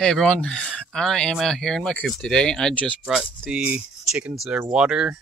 Hey everyone, I am out here in my coop today. I just brought the chickens their water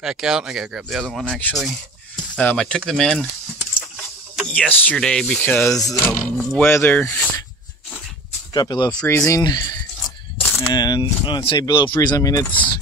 back out. I gotta grab the other one actually. Um, I took them in yesterday because the weather dropped below freezing. And when I say below freezing, I mean it's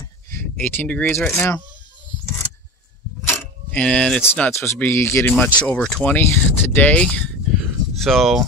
18 degrees right now. And it's not supposed to be getting much over 20 today. So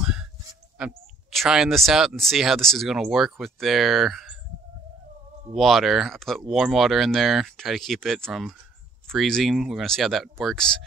trying this out and see how this is going to work with their water. I put warm water in there, try to keep it from freezing. We're going to see how that works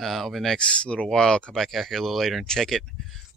uh, over the next little while. I'll come back out here a little later and check it.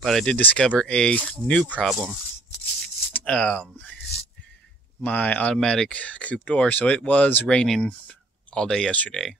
But I did discover a new problem. Um, my automatic coop door. So it was raining all day yesterday.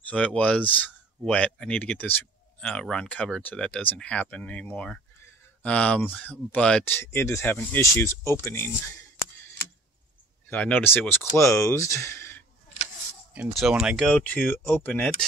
So it was wet. I need to get this uh, run covered so that doesn't happen anymore um, but it is having issues opening. So I noticed it was closed. And so when I go to open it,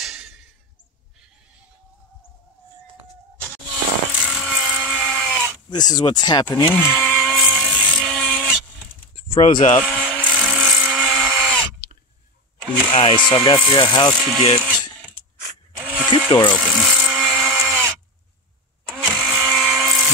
this is what's happening. It froze up the ice, so I've got to figure out how to get the coop door open.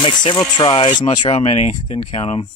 Make several tries, I'm not sure how many, didn't count them,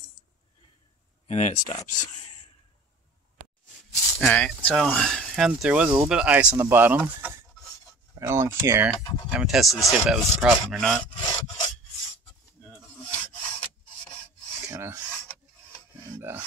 and then it stops. Alright, so and there was a little bit of ice on the bottom, right along here. I haven't tested to see if that was a problem or not. Uh, kind of, and uh,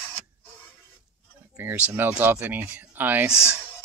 fingers to melt off any ice.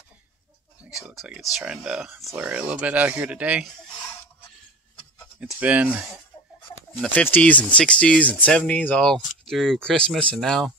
Actually, looks like it's trying to flurry a little bit out here today. It's been in the 50s and 60s and 70s all through Christmas, and now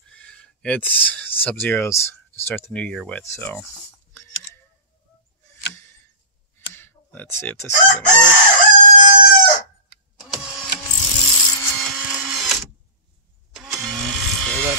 it's sub zeros to start the new year with. So let's see if this is to work.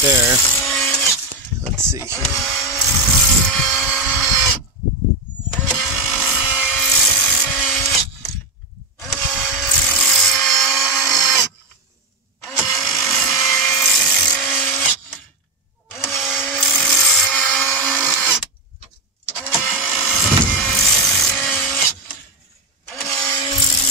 There. Let's see here.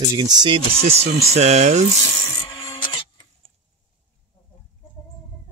As you can see, the system says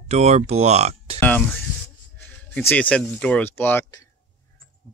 door blocked. Um, you can see it said the door was blocked,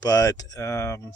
but um,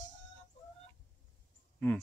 hmm,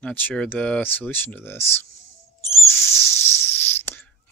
not sure the solution to this.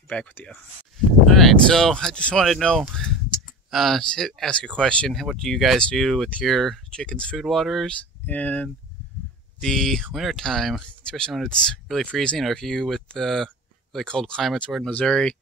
Back with you. All right, so I just wanted to know, uh, ask a question. What do you guys do with your chickens' food waters and the wintertime, especially when it's really freezing, or if you with the really cold climates or in Missouri,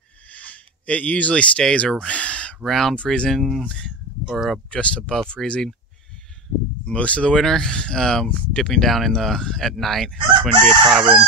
it usually stays around freezing or just above freezing most of the winter. Um, dipping down in the at night, which wouldn't be a problem.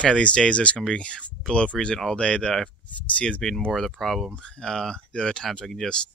Kind of these days, there's going to be below freezing all day. That I see as being more of the problem. Uh, the other times, I can just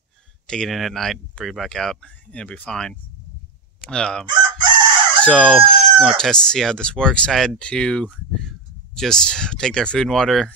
take it in at night, bring it back out, and it'll be fine. Um, so I'm going to test to see how this works. I had to just take their food and water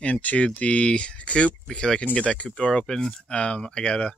into the coop because I couldn't get that coop door open. Um, I got to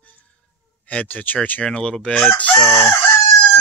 head to church here in a little bit. So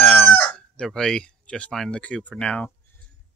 um, they're probably just fine in the coop for now.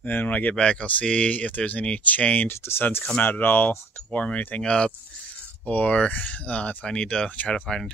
And then when I get back, I'll see if there's any change, if the sun's come out at all to warm anything up, or uh, if I need to try to find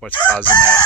what's causing that.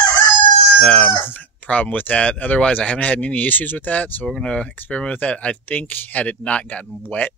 Um, problem with that. Otherwise, I haven't had any issues with that, so we're going to experiment with that. I think had it not gotten wet,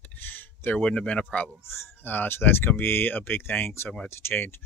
there wouldn't have been a problem. Uh, so that's going to be a big thing, so I'm going to have to change.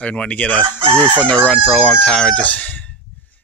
I've been wanting to get a roof on the run for a long time. I just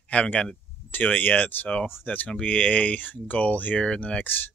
haven't gotten to it yet, so that's going to be a goal here in the next,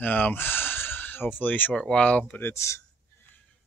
um, hopefully short while, but it's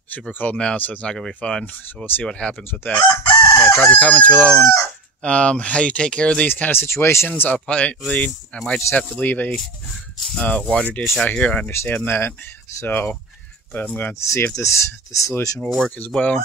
super cold now, so it's not going to be fun. So we'll see what happens with that. Yeah, drop your comments below and um, how you take care of these kind of situations. I'll probably, I might just have to leave a uh, water dish out here. I understand that. So, but I'm going to see if this, this solution will work as well.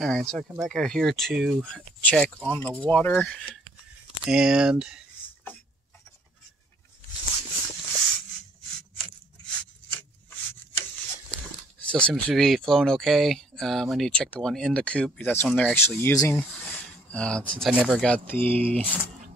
All right, so I come back out here to check on the water and still seems to be flowing okay. Um, I need to check the one in the coop that's one they're actually using. Uh, since I never got the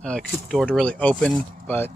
uh, coop door to really open, but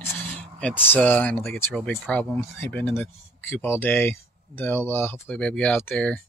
it's uh, I don't think it's a real big problem. They've been in the coop all day. They'll uh, hopefully be able to get out there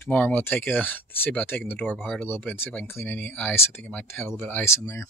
tomorrow. And we'll take a see about taking the door apart a little bit and see if I can clean any ice. I think it might have a little bit of ice in there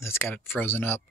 that's got it frozen up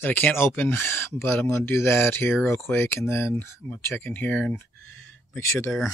that I can't open, but I'm going to do that here real quick, and then I'm going to check in here and make sure their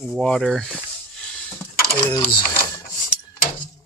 water is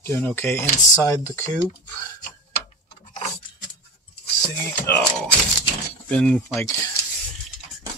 doing okay inside the coop. Let's see, oh, been like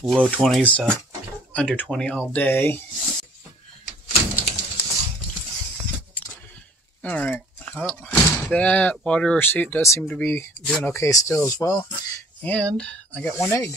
low 20s to under 20 all day. All right, well that water receipt does seem to be doing okay still as well. And I got one egg.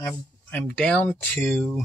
I'm, I'm down to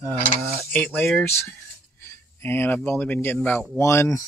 uh, eight layers. And I've only been getting about one,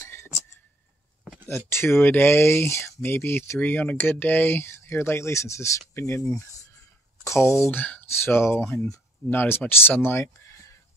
a two a day, maybe three on a good day here lately since it's been getting cold. So, and not as much sunlight.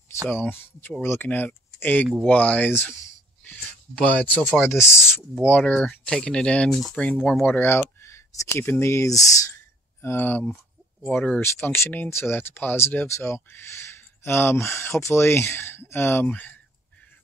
So that's what we're looking at egg wise. But so far, this water, taking it in, bringing warm water out, it's keeping these um, waters functioning. So that's a positive. So um, hopefully, um,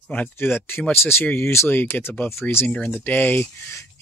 don't have to do that too much this year. Usually it gets above freezing during the day.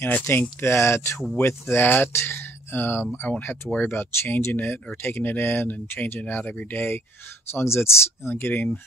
And I think that with that, um, I won't have to worry about changing it or taking it in and changing it out every day. As long as it's getting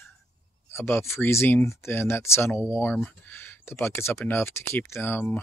above freezing, then that sun will warm the buckets up enough to keep them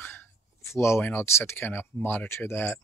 flowing. I'll just have to kind of monitor that.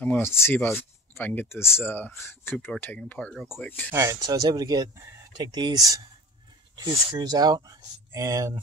I'm going to see about if I can get this uh, coop door taken apart real quick. All right, so I was able to get take these two screws out and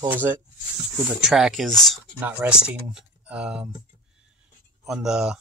pulls it. So the track is not resting um, on the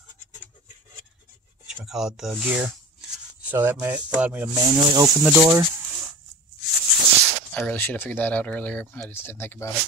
call it the gear. So that allowed me to manually open the door I really should have figured that out earlier. I just didn't think about it.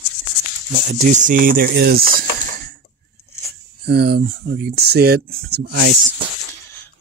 But I do see there is, um, if you can see it, some ice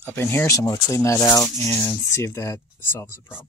up in here. So I'm going to clean that out and see if that solves the problem.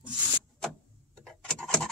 All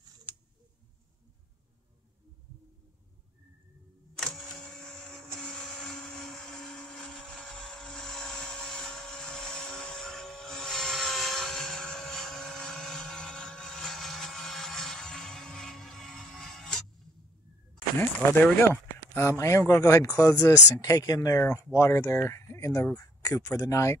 right, well, there we go. Um, I am going to go ahead and close this and take in their water there in the coop for the night.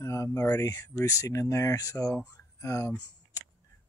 Um, already roosting in there, so um,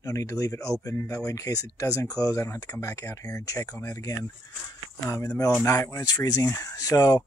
no need to leave it open. That way, in case it doesn't close, I don't have to come back out here and check on it again um, in the middle of the night when it's freezing. So,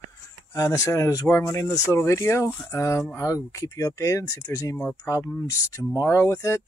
uh, this is where I'm going to end this little video. Um, I'll keep you updated and see if there's any more problems tomorrow with it.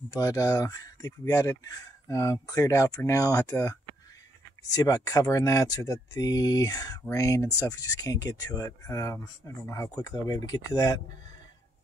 But uh, I think we've got it uh, cleared out for now. I have to see about covering that so that the rain and stuff just can't get to it. Um, I don't know how quickly I'll be able to get to that.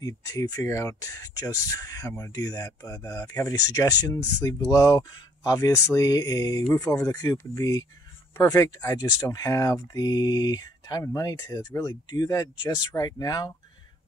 Need to figure out just how I'm going to do that. But uh, if you have any suggestions, leave below. Obviously, a roof over the coop would be perfect. I just don't have the time and money to really do that just right now.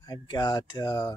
I've got uh,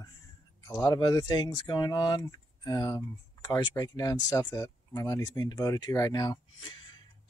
a lot of other things going on, um, cars breaking down, stuff that my money's being devoted to right now.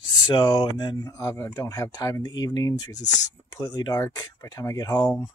So, and then I don't have time in the evenings because it's completely dark by the time I get home.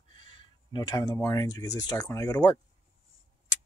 No time in the mornings because it's dark when I go to work.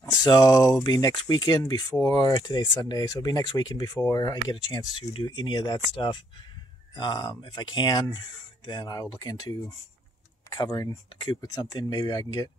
So, it'll be next weekend before today's Sunday. So, it'll be next weekend before I get a chance to do any of that stuff. Um, if I can, then I will look into covering the coop with something. Maybe I can get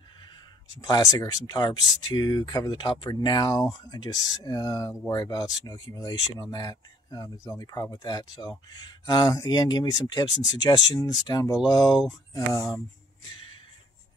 some plastic or some tarps to cover the top for now. I just uh, worry about snow accumulation on that. Um, is the only problem with that. So, uh, again, give me some tips and suggestions down below. Um,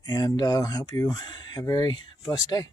and uh, I hope you have a very blessed day.